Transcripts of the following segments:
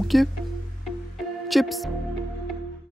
O quê?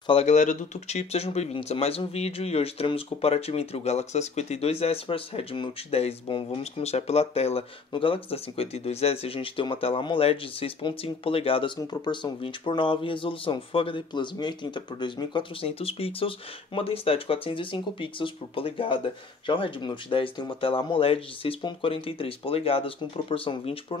Fala galera do TukTip, sejam bem-vindos a mais um vídeo e hoje teremos o comparativo entre o Galaxy A52s vs Redmi Note 10. Bom, vamos começar pela tela. No Galaxy A52s a gente tem uma tela AMOLED de 6.5 polegadas com proporção 20 por 9 e resolução Full HD Plus 1080 por 2400 pixels, uma densidade de 405 pixels por polegada. Já o Redmi Note 10 tem uma tela AMOLED de 6.43 polegadas com proporção 20 por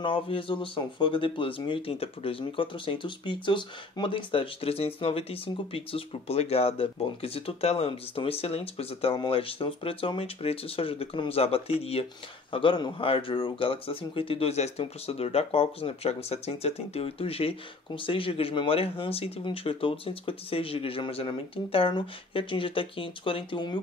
9 e resolução Full HD Plus 1080 por 2400 pixels, uma densidade de 395 pixels por polegada. Bom, no quesito tela, ambos estão excelentes, pois a tela AMOLED tem os pretos realmente pretos e isso ajuda a economizar a bateria. Agora no hardware, o Galaxy A52s tem um processador da Qualcomm Snapdragon 778G com 6 GB de memória RAM, 128 ou 256 GB de armazenamento interno e atinge até 541 mil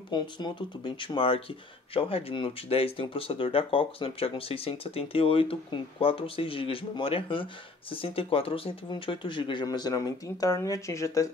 pontos no AnTuTu Benchmark. Já o Redmi Note 10 tem um processador da Qualcomm Snapdragon 678 com 4 ou 6 GB de memória RAM, 64 ou 128 GB de armazenamento interno e atinge até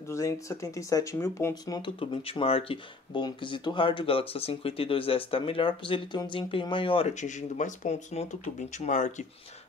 277 mil pontos no AnTuTu Benchmark. Bom, quesito hardware, o Galaxy A52s está melhor, pois ele tem um desempenho maior, atingindo mais pontos no AnTuTu Benchmark.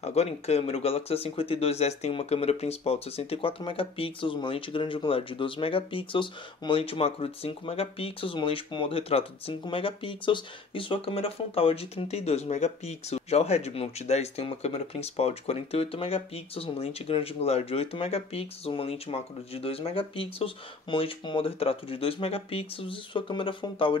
Agora em câmera, o Galaxy A52s tem uma câmera principal de 64 megapixels, uma lente grande angular de 12 megapixels, uma lente macro de 5 megapixels, uma lente com modo retrato de 5 megapixels e sua câmera frontal é de 32 megapixels. Já o Redmi Note 10 tem uma câmera principal de 48 megapixels, uma lente grande angular de 8 megapixels, uma lente macro de 2 megapixels, uma lente com modo retrato de 2 megapixels e sua câmera frontal é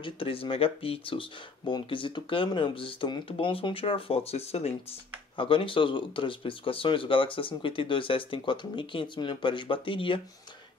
de 13 megapixels. Bom, no quesito câmera, ambos estão muito bons, vão tirar fotos excelentes. Agora, em suas outras especificações, o Galaxy A52s tem 4.500 mAh de bateria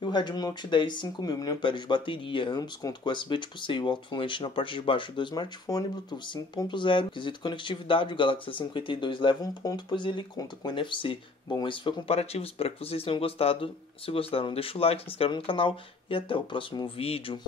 e o Redmi Note 10 5.000 mAh de bateria. Ambos contam com USB tipo C e o alto-falante na parte de baixo do smartphone, Bluetooth 5.0. Quesito conectividade, o Galaxy A52 leva um ponto, pois ele conta com NFC. Bom, esse foi o comparativo, espero que vocês tenham gostado. Se gostaram, deixa o like, se inscreve no canal e até o próximo vídeo.